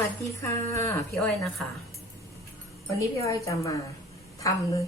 วัสดีค่ะ พี่อ้อยนะคะ วันนี้พี่อ้อยจะมาทำเลย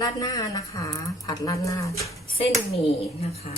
ราดหน้านะคะ ผัดราดหน้า เส้นหมี่นะคะ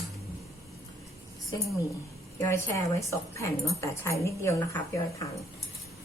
เส้นหมี่พี่อ้อยแช่ไว้สองแผ่นเนาะแต่ใช้นิดเดียวนะคะพี่อ้อยทาน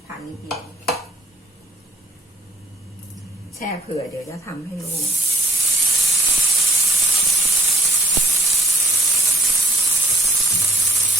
ทานนิดเดียวแช่เผื่อเดี๋ยวจะทำให้ลูก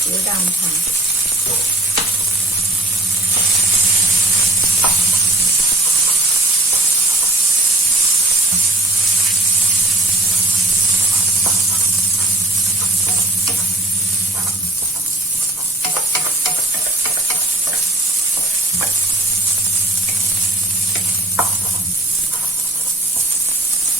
ซีอิ๊วดำค่ะ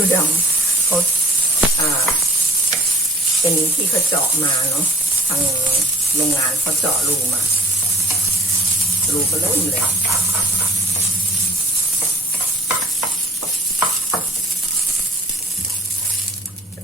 ซีอิ๊วดำเขาอ่าเป็นที่เขาเจาะมาเนาะทางโรงงานเขาเจาะรูมา รูก็เริ่มเลย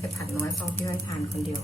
จะผัดน้อยเพราะพี่อ้อยทานคนเดียว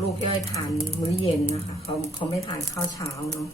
ลูกพี่อ้อยทานมื้อเย็นนะคะเขาเขาไม่ทานข้าวเช้าเนาะ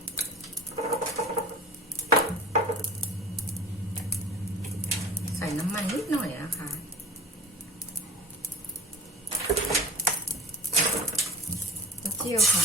ใส่ น้ำมันนิดหน่อยนะคะแล้วเจียวค่ะ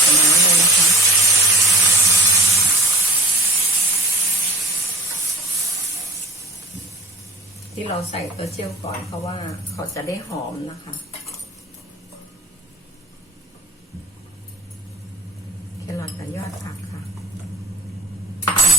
ใส่น้ำเลยนะคะที่เราใส่ตัวเจียวก่อนเพราะว่าเขาจะได้หอมนะคะ แครอทกับยอดผักค่ะ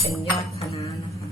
เป็นยอดคะน้านะคะ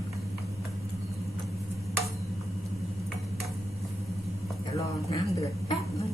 เดี๋ยวรอน้ำเดือดแป๊บนึง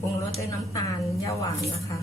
ปรุงรสด้วยน้ำตาลย่าหวานนะคะ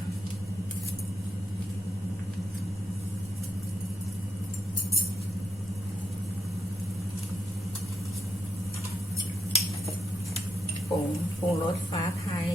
ผงปรุงรสฟ้าไทย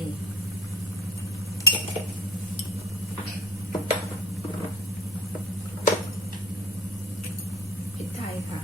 พริกไทยค่ะ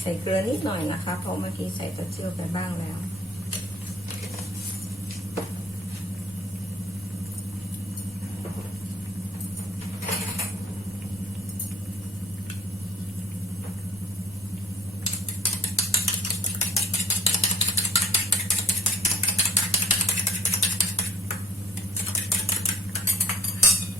ใส่เกลือนิดหน่อยนะคะ เพราะเมื่อกี้ใส่ตะเจียวไปบ้างแล้ว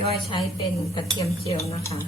ย้อยใช้เป็นกระเทียมเจียวนะคะ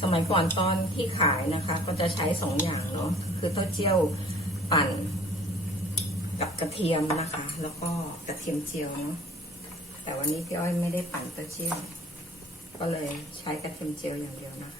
สมัยก่อนตอนที่ขายนะคะ ก็จะใช้สองอย่างเนาะคือเต้าเจี้ยวปั่น กับกระเทียมนะคะ แล้วก็กระเทียมเจียวเนาะแต่วันนี้พี่อ้อยไม่ได้ปั่นเต้าเจี้ยว ก็เลยใช้กระเทียมเจียวอย่างเดียวนะคะ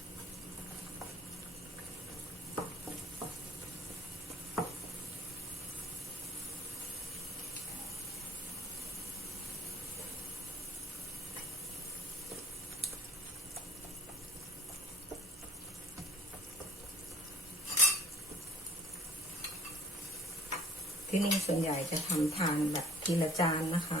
ที่นี่ส่วนใหญ่จะทำทานแบบทีละจานนะคะ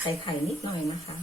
ใส่ไข่นิดหน่อยนะคะ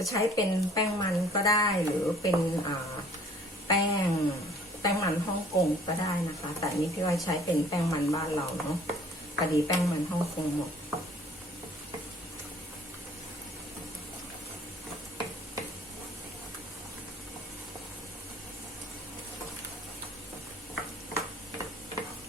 จะใช้เป็นแป้งมันก็ได้หรือเป็นแป้งแป้งมันฮ่องกงก็ได้นะคะ แต่นนี้พี่ว่าใช้เป็นแป้งมันบ้านเราเนาะพอดีแป้งมันฮ่องกงหมด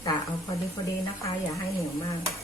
กะเอาพอดีพอดีนะคะ อย่าให้เหนียวมากแล้ว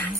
จา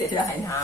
เสียดายน้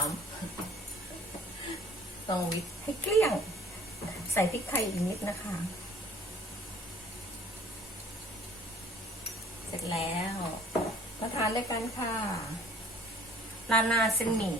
ำต้องวิทให้เกลี้ยง ใส่พริกไทยอีกนิดนะคะ เสร็จแล้วมาทานด้วยกันค่ะลานาเส้นหมี่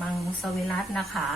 มังสวิรัตนะคะ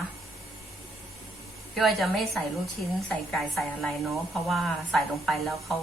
พี่อ้อยจะไม่ใส่ลูกชิ้นใส่ไก่ใส่อะไรเนาะเพราะว่าใส่ลงไปแล้วเขา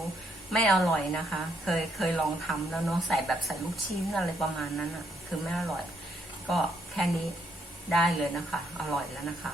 ไม่อร่อยนะคะ เคยเคยลองทำแล้วเนาะใส่แบบใส่ลูกชิ้นอะไรประมาณนั้นอะคือไม่อร่อย ก็แค่นี้ได้เลยนะคะ อร่อยแล้วนะคะ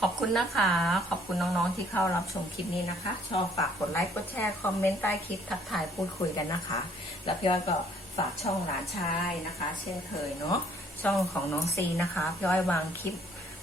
ขอบคุณนะคะ ขอบคุณน้องๆที่เข้ารับชมคลิปนี้นะคะ ชอบฝากกดไลค์กดแชร์คอมเมนต์ใต้คลิปทักทายพูดคุยกันนะคะ แล้วพี่อ้อยก็ฝากช่องหลานชายนะคะ เช่นเคยเนาะช่องของน้องซีนะคะพี่อ้อยวางคลิป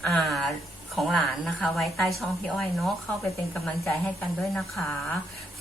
อ่าของหลานนะคะ ไว้ใต้ช่องพี่อ้อยเนาะเข้าไปเป็นกำลังใจให้กันด้วยนะคะ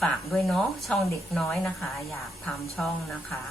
ฝากด้วยเนาะช่องเด็กน้อยนะคะ อยากทำช่องนะคะ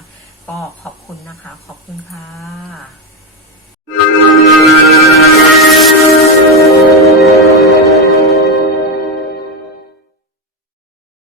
ปอขอบคุณนะคะ ขอบคุณค่ะ